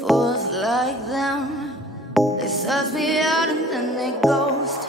Fools like them, they search me out and then they ghost.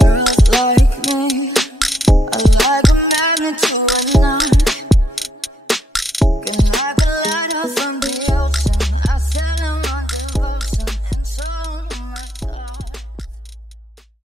Girls like me are like a magnet to a knife.